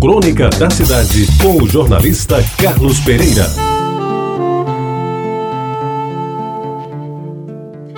Crônica da Cidade, com o jornalista Carlos Pereira.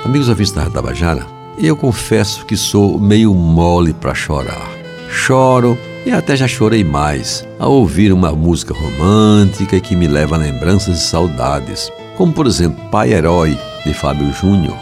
Amigos ouvintes da Tabajara, eu confesso que sou meio mole para chorar. Choro e até já chorei mais ao ouvir uma música romântica que me leva a lembranças e saudades, como por exemplo Pai Herói, de Fábio Júnior.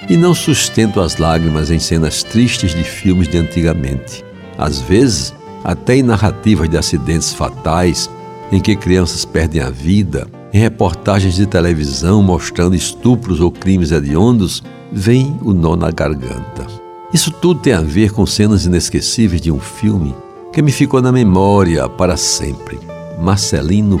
E não sustento as lágrimas em cenas tristes de filmes de antigamente. Às vezes, até em narrativas de acidentes fatais em que crianças perdem a vida, em reportagens de televisão mostrando estupros ou crimes hediondos, vem o nó na garganta. Isso tudo tem a ver com cenas inesquecíveis de um filme que me ficou na memória para sempre: Marcelino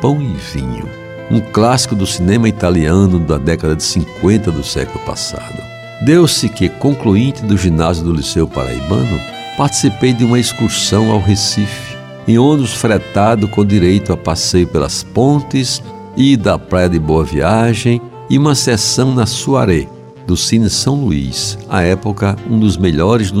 Pão e Vinho, um clássico do cinema italiano da década de 50 do século passado. Deu-se que, concluinte do ginásio do Liceu Paraibano, participei de uma excursão ao Recife, em ônibus fretado com direito a passeio pelas pontes, e da Praia de Boa Viagem e uma sessão na Suaré, do Cine São Luís, à época um dos melhores do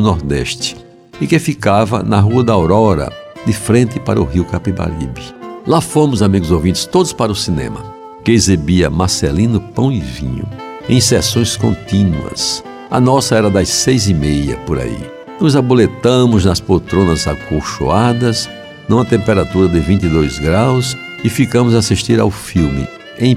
Nordeste, e que ficava na Rua da Aurora, de frente para o rio Capibaribe. Lá fomos, amigos ouvintes, todos para o cinema, que exibia Marcelino Pão e Vinho, em sessões contínuas. A nossa era das seis e meia, por aí. Nos aboletamos nas poltronas acolchoadas, numa temperatura de 22 graus, e ficamos a assistir ao filme em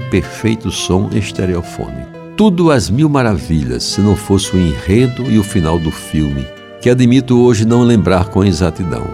perfeito som estereofônico. Tudo às mil maravilhas, se não fosse o enredo e o final do filme, que admito hoje não lembrar com exatidão.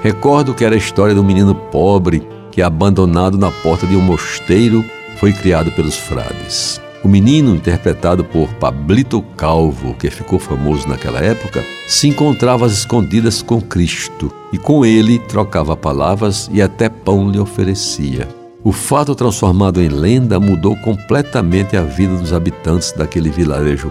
Recordo que era a história de um menino pobre que, abandonado na porta de um mosteiro, foi criado pelos frades. O menino, interpretado por Pablito Calvo, que ficou famoso naquela época, se encontrava às escondidas com Cristo e com ele trocava palavras e até pão lhe oferecia. O fato transformado em lenda mudou completamente a vida dos habitantes daquele vilarejo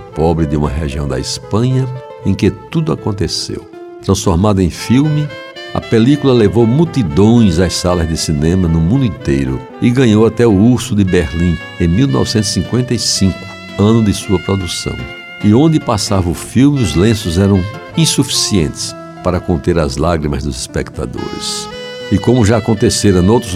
pobre de uma região da Espanha em que tudo aconteceu. Transformado em filme, a película levou multidões às salas de cinema no mundo inteiro e ganhou até o Urso de Berlim em 1955, ano de sua produção. E onde passava o filme, os lenços eram insuficientes para conter as lágrimas dos espectadores. E como já acontecera em outros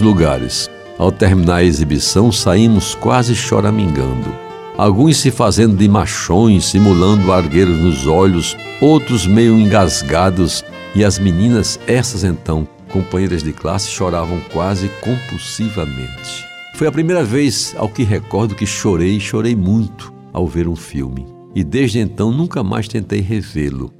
lugares, ao terminar a exibição saímos quase choramingando. Alguns se fazendo de machões, simulando argueiros nos olhos, outros meio engasgados e as meninas, essas então, companheiras de classe, choravam quase compulsivamente. Foi a primeira vez ao que recordo que chorei chorei muito ao ver um filme. E desde então nunca mais tentei revê-lo.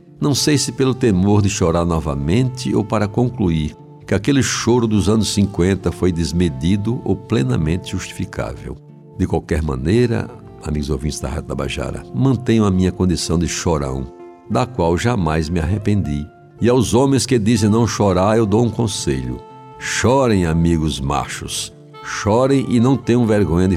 Não sei se pelo temor de chorar novamente ou para concluir que aquele choro dos anos 50 foi desmedido ou plenamente justificável. De qualquer maneira, amigos ouvintes da Rádio Tabajara, mantenho a minha condição de chorão, da qual jamais me arrependi e aos homens que dizem não chorar, eu dou um conselho: chorem, amigos machos, chorem e não tenham vergonha de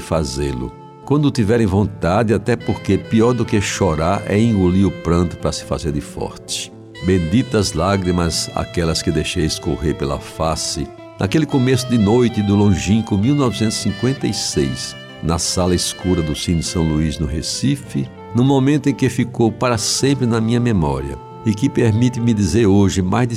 fazê-lo. Quando tiverem vontade, até porque pior do que chorar é engolir o pranto para se fazer de forte. Benditas lágrimas, aquelas que deixei escorrer pela face, naquele começo de noite do longínquo 1956, na sala escura do Cine São Luís, no Recife, no momento em que ficou para sempre na minha memória e que permite me dizer hoje, mais de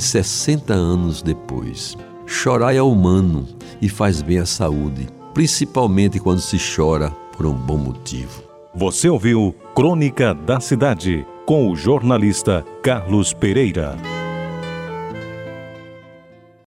60 anos depois: chorar é humano e faz bem à saúde, principalmente quando se chora por um bom motivo. Você ouviu Crônica da Cidade com o jornalista Carlos Pereira.